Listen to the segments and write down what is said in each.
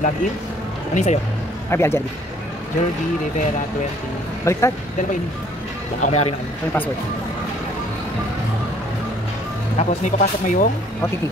Log in. Ano yung sa'yo? RBL Jelly. Jordi Rivera 20. Baliktad. Dala ba yun? Ako may-ari ng ano. Ano yung password? Tapos may papasok mo yung OTP.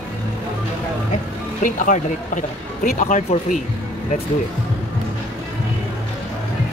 eh, print a card. Dali, pakita mo. Print a card for free. Let's do it.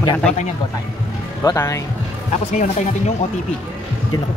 Yan, Mag-antay. go time yan, go time. Go time. Tapos ngayon, nantay natin yung OTP. Diyan ako.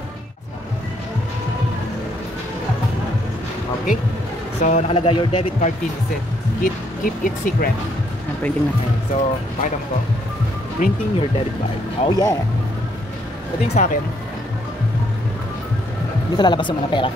Okay? So, nakalagay your debit card pin is it. Keep, keep it secret. Ang printing na. So, pakita mo ko. Printing your debit card. Oh yeah! Ito yung sa akin. Dito lalabas yung mga pera.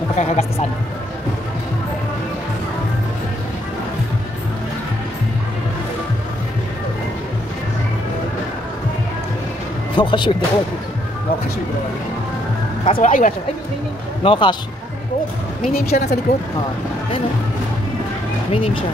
yung pagkakagastusan. No cash withdrawal. No cash withdrawal. Kaso wala, ay wala siya. Ay, may, may, may, No cash. Likod. May name siya nasa likod. Oo. Ayan o. May name siya.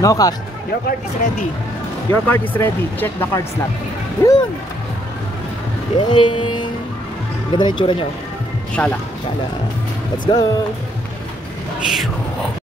No cash. Your card is ready. Your card is ready. Check the card slot. Yun! Yay! Ganda na yung tsura niyo. Shala. Shala. Let's go!